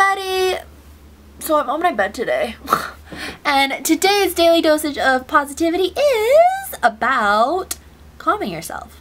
everybody! So I'm on my bed today. and today's daily dosage of positivity is about calming yourself.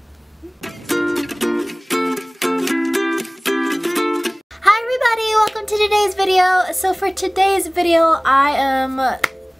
Hi everybody, welcome to today's video. So for today's video, I am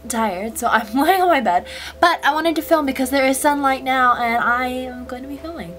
tired, so I'm laying on my bed. But I wanted to film because there is sunlight now and I am going to be filming.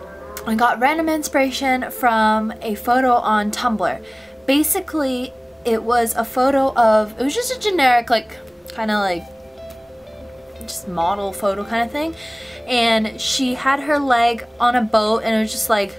I got random inspiration from a photo on Tumblr. Basically, it was a photo of, it was just a generic, like, kind of like, just model photo kind of thing. And she had her leg on a boat and it was just like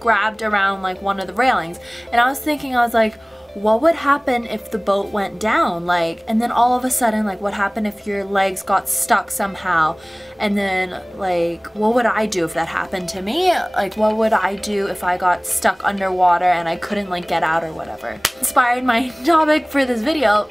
grabbed around like one of the railings. And I was thinking, I was like, what would happen if the boat went down? Like and then all of a sudden like what happened if your legs got stuck somehow? And then like what would I do if that happened to me? Like what would I do if I got stuck underwater and I couldn't like get out or whatever? Inspired my topic for this video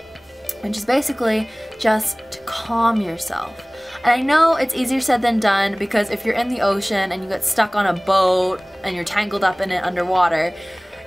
which is basically just to calm yourself. And I know it's easier said than done because if you're in the ocean and you get stuck on a boat and you're tangled up in it underwater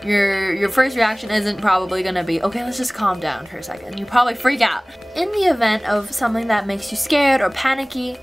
your your first reaction isn't probably gonna be, okay, let's just calm down for a second. You probably freak out. In the event of something that makes you scared or panicky,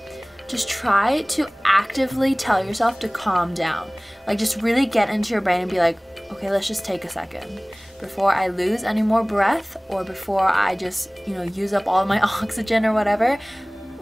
just try to actively tell yourself to calm down. Like just really get into your brain and be like, okay, let's just take a second before I lose any more breath or before I just, you know, use up all my oxygen or whatever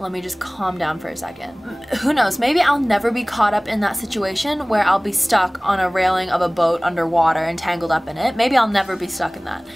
let me just calm down for a second. Who knows, maybe I'll never be caught up in that situation where I'll be stuck on a railing of a boat underwater and tangled up in it. Maybe I'll never be stuck in that.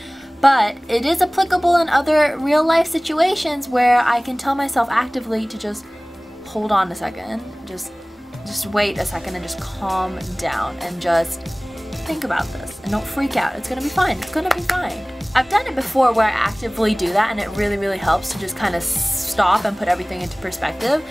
But it is applicable in other real life situations where I can tell myself actively to just hold on a second, just just wait a second and just calm down and just think about this and don't freak out. It's gonna be fine. It's gonna be fine. I've done it before where I actively do that and it really, really helps to just kind of stop and put everything into perspective.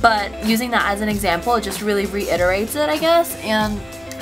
But using that as an example, it just really reiterates it, I guess. And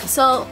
so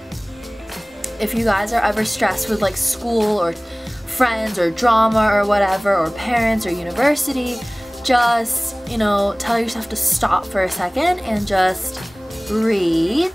if you guys are ever stressed with like school or friends or drama or whatever, or parents or university, just, you know, tell yourself to stop for a second and just breathe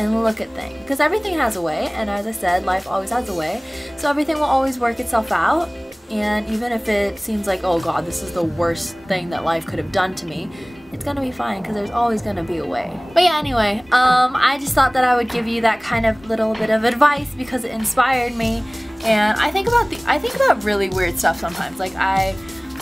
and look at things. Because everything has a way, and as I said, life always has a way. So everything will always work itself out. And even if it seems like, oh god, this is the worst thing that life could have done to me, it's gonna be fine because there's always gonna be a way. But yeah, anyway, um, I just thought that I would give you that kind of little bit of advice because it inspired me. And I think about the, I think about really weird stuff sometimes. Like I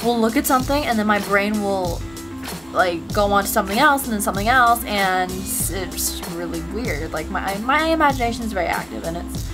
will look at something and then my brain will like go on to something else and then something else and it's really weird. Like my my imagination is very active and it's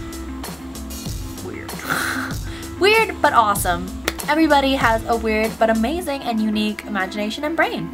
weird. Weird but awesome. Everybody has a weird but amazing and unique imagination and brain.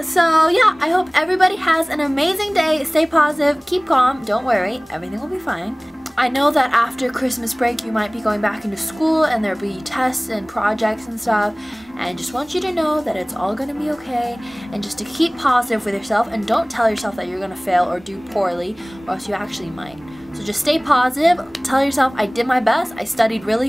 So yeah I hope everybody has an amazing day. Stay positive. Keep calm. Don't worry. Everything will be fine I know that after Christmas break you might be going back into school and there'll be tests and projects and stuff and just want you to know that it's all going to be okay and just to keep positive with yourself and don't tell yourself that you're going to fail or do poorly or else you actually might. So just stay positive, tell yourself I did my best, I studied really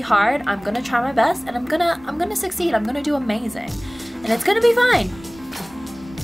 hard, I'm going to try my best and I'm going to I'm going to succeed. I'm going to do amazing. And it's going to be fine.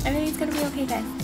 Everything's going to be okay, guys.